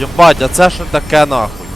Єбать, а це що таке нахуй?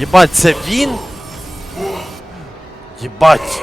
Єбать, це він? Єбать.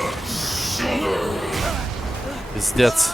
Пиздец.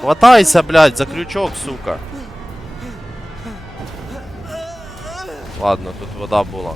Хватайся, блядь, за крючок, сука. Ладно, тут вода була.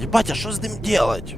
Єбать, а що з ним делать?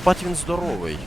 Єбать, він здоровий.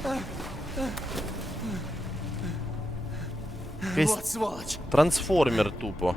Якийсь Вот сволочь. трансформер тупо.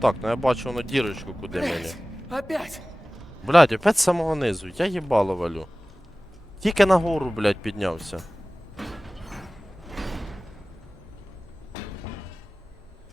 Так, ну я бачу воно дірочку куди мені. Блять, опять. Блядь, опять з самого низу. Я їбало валю. Тільки нагору, блядь, піднявся.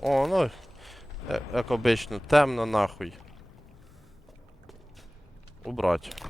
О, ну. е- Як обично, темно нахуй. Убрать.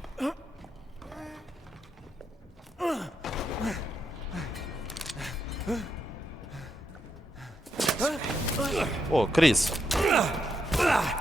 О, Кріс.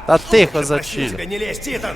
Та тихо зачиль. Тихо, не лезь, Титан!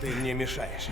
Ты мне мешаешь.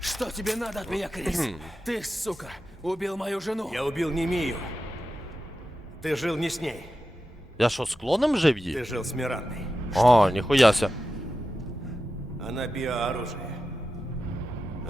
Что тебе надо от меня, Крис? Ты, сука, убил мою жену. Я убил Немию. Ты жил не с ней. Я що, з клоном жив її? Ты жил с Мирандой. А, ніхуяся. Она биооружие.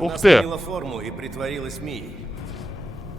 Ух Она ты. сменила форму и притворилась Мией.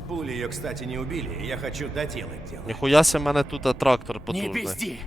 Пули ее, кстати, не убили, и я хочу доделать дело. Ніхуяся мене тут а, трактор Не потужний. пизди.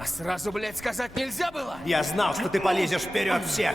А сразу, блядь, сказать нельзя было? Я знал, что ты полезешь вперед всех.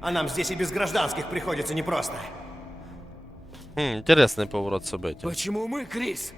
А нам здесь и без гражданских приходится непросто. Хм, інтересний поворот событий. Почему мы, Крис?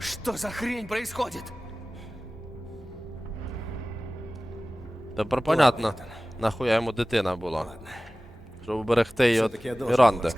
Что за хрень происходит? Тепер понятно, нахуя йому дитина була. Ладно, Щоб уберегти її все-таки я від должен был Міранди.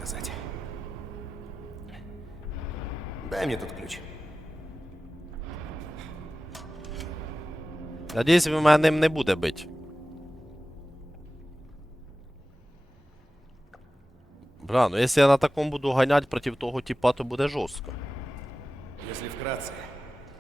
Дай мне тут ключ. Надіюсь, він мене ним не буде бить. Бля, ну якщо я на такому буду ганять проти того типа, то буде жорстко. Если вкратце,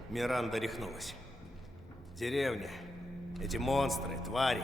Миранда рехнулась. Деревня, эти монстры, твари,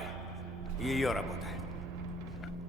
ее работа.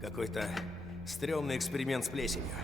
Какой-то стрёмный эксперимент с плесенью.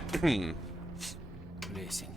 Плесень.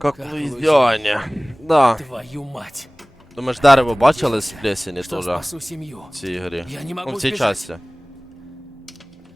Как Как в Луїзіані. Да. Твою мать. Думаєш, дерево бачили з плесені Что теж спасу семью? в цій грі? Я не могу ну, в цій сбежать. часті.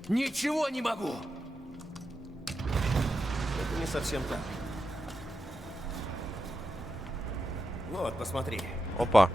Ничего не могу. Это не совсем так. Вот, посмотри. Опа.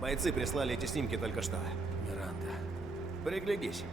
Бойцы прислали эти снимки только что. Миранда. Приглядись.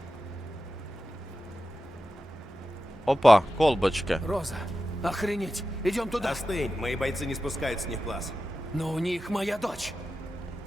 Опа, колбочки. Роза. Охренеть. Идем туда. Остынь, мои бойцы не спускают с них глаз. Но у них моя дочь.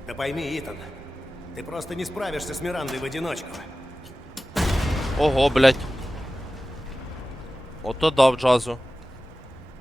Да пойми, Итан, ты просто не справишься с Мирандой в одиночку. Ого, блядь. Ото дав джазу.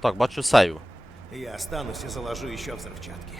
Так, бачу сейв. Я останусь и заложу еще взрывчатки.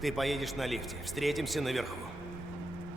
Ты поедешь на лифте, встретимся наверху.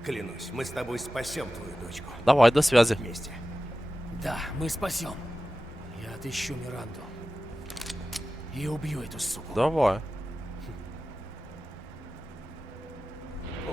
Клянусь, мы с тобой спасем твою дочку. Давай, до связи. Вместе. Да, мы спасем. Я отыщу Миранду И убью эту суку. Давай.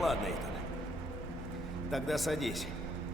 Ладно, Итан. Тогда садись.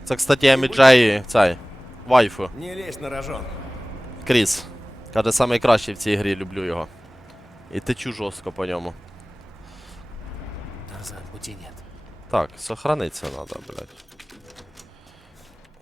Це, кстати, Еміджей цей. Вайфу. Не лезь на рожон. Кріс. Каже, найкращий в цій грі, люблю його. І течу жорстко по ньому. Назад пути нет. Так, сохраниться надо, блядь.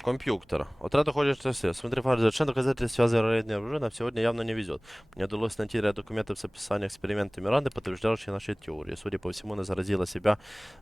Компьютер. Отряд уходит в все. Смотри, фар, зачем доказательства связи оружия оружия нам сегодня явно не везет. Мне удалось найти ряд документов с описанием эксперимента Миранды, подтверждающие наши теории. Судя по всему, она заразила себя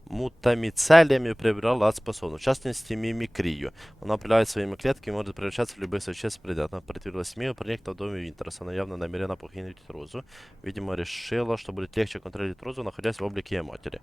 мутамицелиями и приобрела от способность, в частности, мимикрию. Она управляет своими клетками и может превращаться в любых существ предметов. Она притворилась СМИ проникла в доме Винтерса. Она явно намерена похитить Розу. Видимо, решила, что будет легче контролировать Розу, находясь в облике ее матери.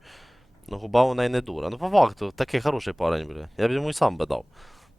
Ну, губа у неї не дура. Ну, по факту, такий хороший парень, бля. Я б йому і сам би дав.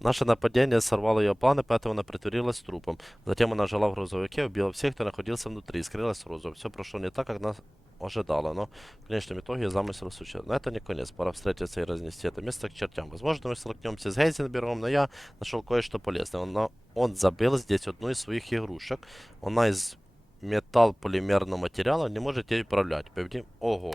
Наше нападение сорвало ее планы, поэтому она притворилась трупом. Затем она жила в грузовике, убила всех, кто находился внутри, и скрылась в розу. Все прошло не так, как нас ожидало, но в конечном итоге замысел случился. Но это не конец, пора встретиться и разнести это место к чертям. Возможно, мы столкнемся с Гейзенбергом, но я нашел кое-что полезное. Он, он забил здесь одну из своих игрушек. Она из металл полимерного материала, не может ею управлять. Поведим... Ого.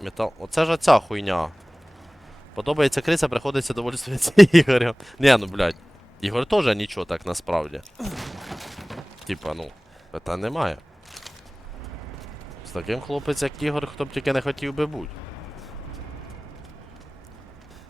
Метал. Оце ж ця хуйня. Подобається Криса, приходиться довольствуватися Ігорем. Не, ну блядь. Ігор теж нічого так насправді. типа, ну, питань немає. З таким хлопець, як Ігор, хто б тільки не хотів би бути.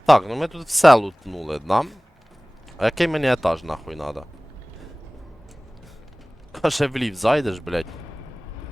Так, ну ми тут все лутнули, да? А який мені етаж нахуй надо? Каже, в ліфт зайдеш, блядь.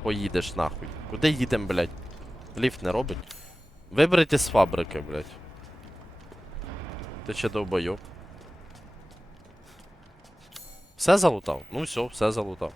Поїдеш нахуй. Куди їдем, блядь? Ліфт не робить. Виберіть з фабрики, блядь. Ти ще довбойоб. Все залутав? Ну все, все залутав.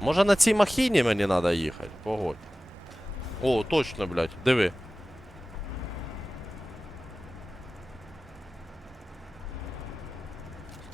Може на цій махіні мені треба їхати? Погодь. О, точно, блядь, диви.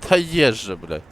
Та є же, блядь.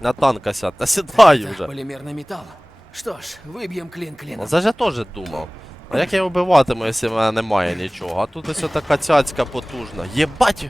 На танка сяд, та сідай вже. Полимерный металл. Что ж, выбьем клин клином. Ну, це ж я теж думав. А як я вбиватиму, якщо в мене немає нічого? А тут ось така цяцька потужна. Єбать!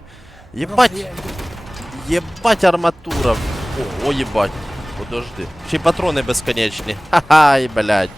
Єбать! Єбать арматура. О, о єбать. Подожди. Ще й патрони безконечні. Ха-ха, і, блядь.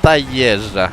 Та є же.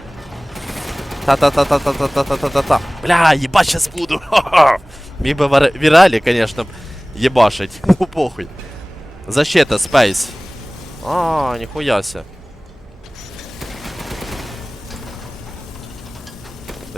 Та-та-та-та-та-та-та-та-та-та. Бля, єбать, щас буду. Ха-ха. Міг би в ар- в конечно, б єбашить. Ну похуй. Защита, спейс. А, ніхуя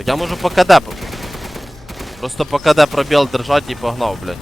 Так я можу по КД. Просто по пробіл держати і погнав, блядь.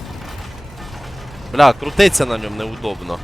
Бля, крутиться на ньому неудобно.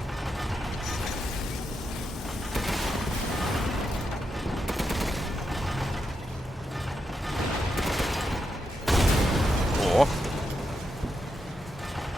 О.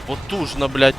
Потужно, блядь.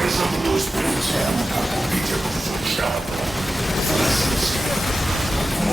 Приземлюсь при цьому, як увидел сучасно. Слышишь?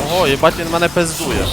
Ого, їбать він мене пиздує.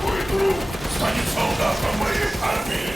Твой друг станет солдатом моей армии.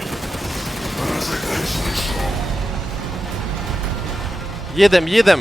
Разыграй свой шоу. Їдем, їдем.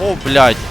Ого, блядь.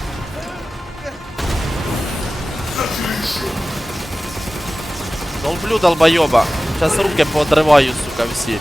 Долблю долбоеба. Сейчас руки поодрываю, сука, всі.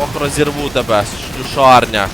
Ох, розірву тебе, шлюшарня.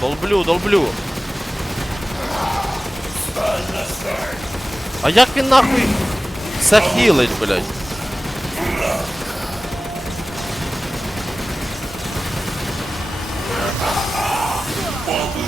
Долблю, долблю. А як він нахуй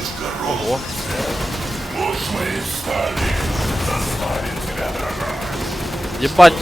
все хілить, блядь? Ого. Єбать.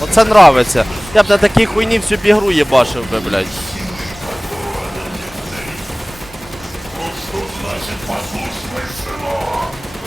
Оце нравиться. Я б на такій хуйні всю б ігру єбашив би, блядь.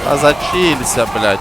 А зачилься, блядь.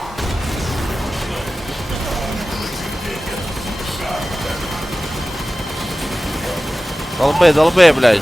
Долби, долби, блядь.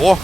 Ого.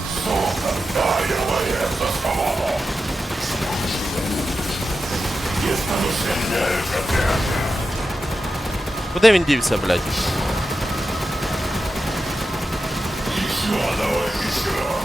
Куди він дівся, блядь?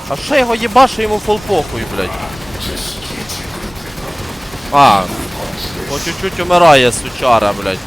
А що його їбаше йому фул похуй, блядь? А, по чуть-чуть умирає сучара, блядь.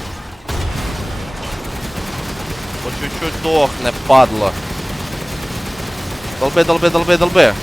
По чуть-чуть дохне, падло. Долби, долби, долби, долби.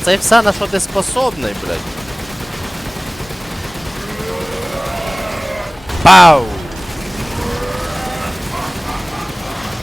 Оце все, на що ти способний, блядь. Пау!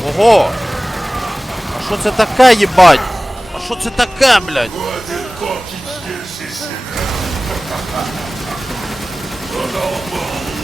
Ого! А що це таке, їбать? А що це таке, блядь?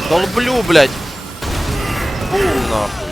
Долблю, блядь. Бум, нахуй.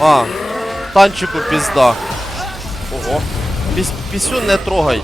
А, танчику пизда. Ого. Піс пісюн не трогай.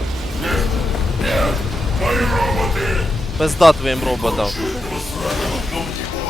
Пизда твоїм роботам.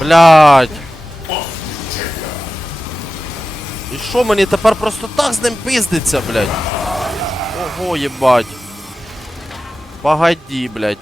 Блядь. І що мені тепер просто так з ним пиздиться, блядь? Ого, єбать. Погоди, блядь.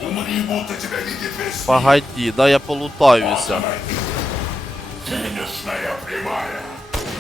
Погоди, да я полутаюся.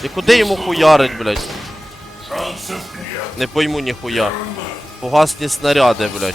І куди йому хуярить, блядь? Не пойму ніхуя. Фугасні снаряди, блядь.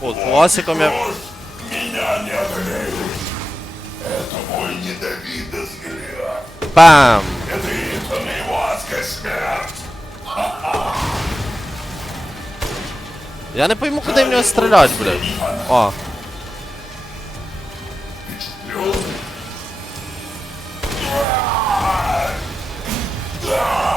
От, фугасиком я. Бам! Я не пойму, куди в нього стрілять, блядь. А.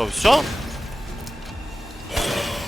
Що, все?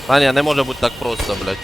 А ні, не може бути так просто, блядь.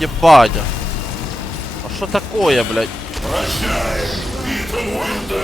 Єбать. А що такое, блядь?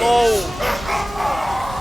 Ноу!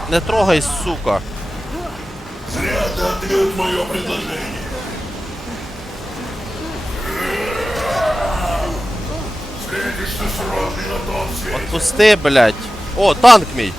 Не трогай, сука. Зря ты отверг предложение. Встретишься с на. Отпусти, блядь. О, танк мій.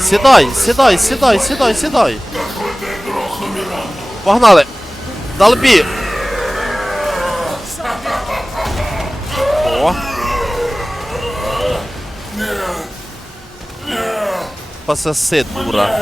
Сідай, сідай, сідай, сідай, сідай. Погнали. Долбі. О. Пососи, дура.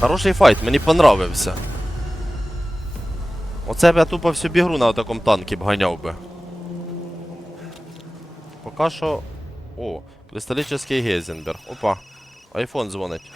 Хороший файт, мені понравився. Оце б я тупо всю бігру на такому танкі б ганяв би. Поки що. О, кристалічний Гейзенберг. Опа. Айфон дзвонить.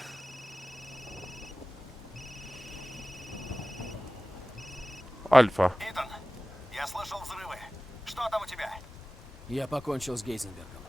Альфа. Итан, я слышал взрывы. Что там у тебя? Я покончил с Гейзенбергом.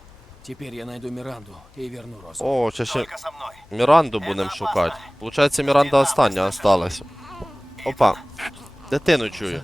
Теперь я найду Миранду и верну Розу. О, ще ще Только со мной. Міранду будемо шукати. Получається, Міранда остання осталась. Опа. Дитину чую.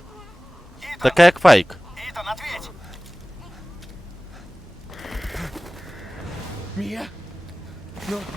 Така як фейк. Итан, ответь! Мия?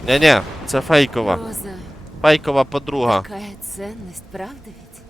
Ні-ні, це фейкова. Роза, Фейкова подруга. какая ценность, правда ведь?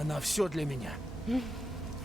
Она все для меня.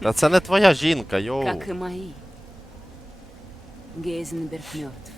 Та це не твоя жінка, йоу. Как и мои. Гейзенберг мертв.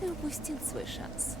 Ты упустил свой шанс.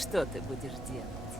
Что ты будешь делать?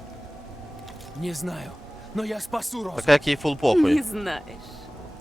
Не знаю, но я спасу Розу. Така як їй фул Не похуй. знаешь.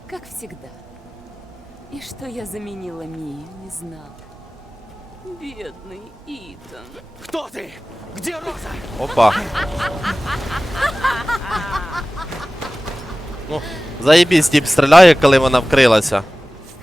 Как всегда. И что я заменила Мию, не знал. Бедный Итан. Кто ты? Где Роза? Опа. Ну, заєбісь, тип стріляє, коли вона вкрилася.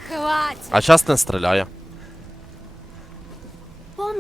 Хватит! А час не стріляє.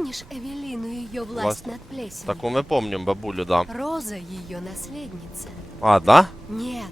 Помнишь Эвелину и ее власть Власть. над плесенью? Таку ми помним, бабулю, да. Роза ее наследница. А, да? Нет.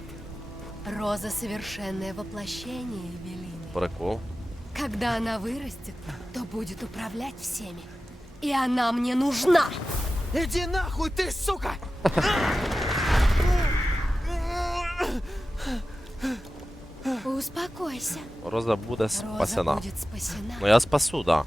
Роза совершенное воплощение Эвелины. Прикол. Когда она вырастет, то будет управлять всеми. И она мне нужна! Иди нахуй ты, сука! Успокойся. Роза буде Роза спасена. будет спасена. Ну я спасу, да.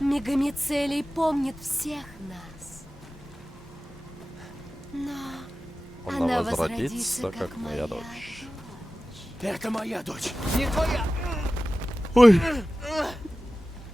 Мегамицелий помнит всех нас. Но Она она возродится, возродится, как моя дочь. Это моя дочь, не твоя. Ой.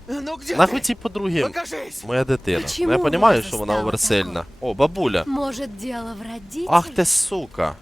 Ну где Нахуй ты? ці подруги. Покажись! Моя дитина. Почему Ну я розумію, Роза що вона стала оверсильна. О, бабуля. Может, дело в родителях? Ах ти сука.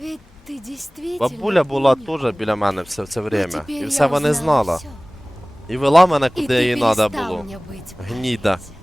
Ведь ты действительно Бабуля була помнишь. теж біля мене все це Но время. теперь І я все вони узнала знала. всё. І вела мене И куди ты їй треба перестал було. мне быть Гнида. полезен.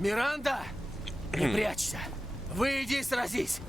Миранда! Не прячься! Выйди и сразись!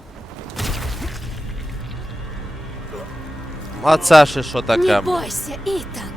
А це ще що Не таке? бойся, Итан.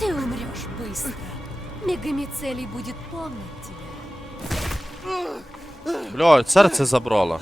Ты умрешь быстро. Мегамицелий будет помнить тебя. Блядь, серце забрало.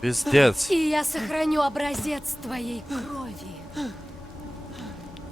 Піздець. И я сохраню образец твоей крови.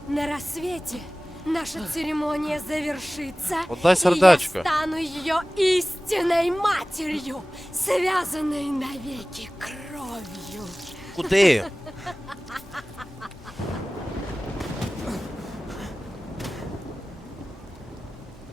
На рассвете наша церемония завершится. Отдай И сердечко. я стану ее истинной матерью, связанной навеки кровью. Куди?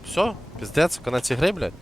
Все? Піздець, конець ігри, блядь?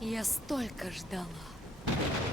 Я столько ждала.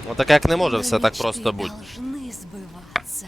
Ну так як не може все так просто бути. должны сбываться.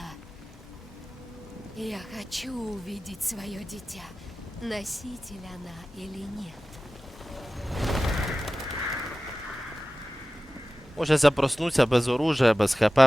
Я хочу увидеть свое дитя. Носитель она или нет. Може запроснуться без оружия, без хп,